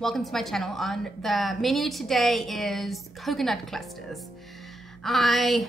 Welcome to my channel. On the menu today is coconut clusters. I,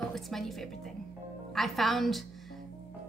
oh, it's my new favorite thing. I found,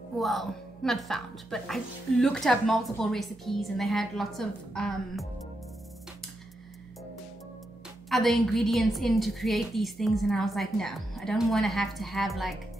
well, not found, but I looked up multiple recipes and they had lots of um, other ingredients in to create these things and I was like, no, I don't want to have to have like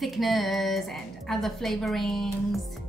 thickeners and other flavorings.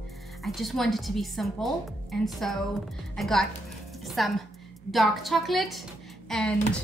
I just want it to be simple. And so I got some dark chocolate and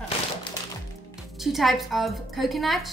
uh, two types of coconut,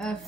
of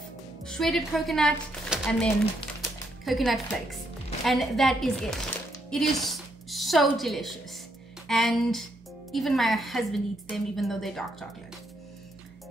shredded coconut, and then coconut flakes. And that is it. It is so delicious. And even my husband eats them even though they're dark chocolate.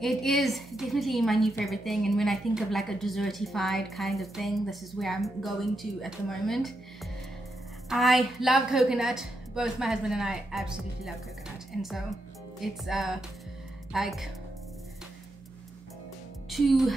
It is definitely my new favorite thing and when I think of like a dessertified kind of thing, this is where I'm going to at the moment. I love coconut. Both my husband and I absolutely love coconut. And so it's uh, like two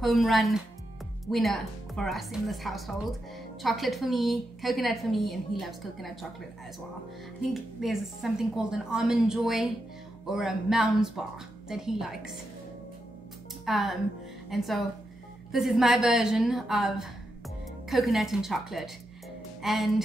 home run winner for us in this household. Chocolate for me, coconut for me, and he loves coconut chocolate as well. I think there's something called an almond joy or a Mounds bar that he likes. Um, and so this is my version of coconut and chocolate. And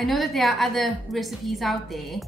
I know that there are other recipes out there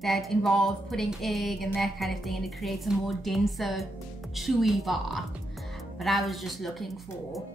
that involve putting egg and that kind of thing and it creates a more denser, chewy bar. But I was just looking for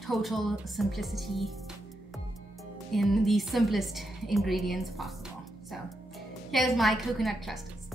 total simplicity in the simplest ingredients possible. So here's my coconut clusters.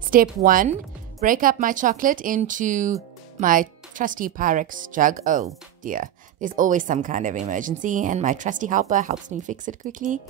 Step one, break up my chocolate into my trusty Pyrex jug. Oh dear, there's always some kind of emergency, and my trusty helper helps me fix it quickly.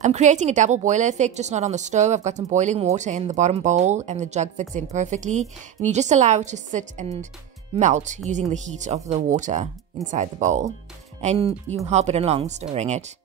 I'm creating a double boiler effect, just not on the stove. I've got some boiling water in the bottom bowl, and the jug fits in perfectly. And you just allow it to sit and melt using the heat of the water inside the bowl. And you help it along, stirring it.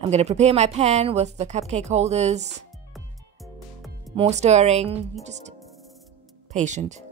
I'm going to prepare my pan with the cupcake holders. More stirring. You just patient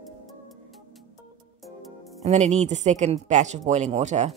and then it needs a second batch of boiling water.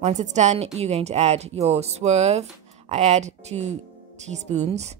Once it's done, you're going to add your swerve. I add two teaspoons.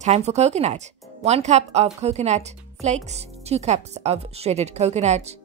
Time for coconut. One cup of coconut flakes, two cups of shredded coconut,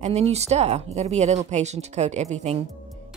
and then you stir. You got to be a little patient to coat everything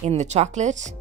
in the chocolate.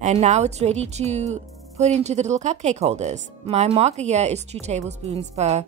And now it's ready to put into the little cupcake holders. My marker here is two tablespoons per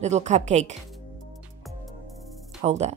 little cupcake holder.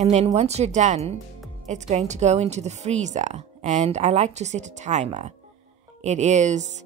And then once you're done, it's going to go into the freezer. And I like to set a timer. It is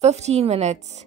15 minutes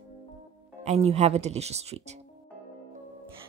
and you have a delicious treat.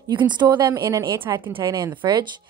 You can store them in an airtight container in the fridge.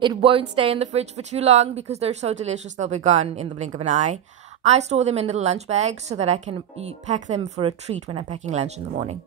It won't stay in the fridge for too long because they're so delicious they'll be gone in the blink of an eye. I store them in little lunch bags so that I can pack them for a treat when I'm packing lunch in the morning.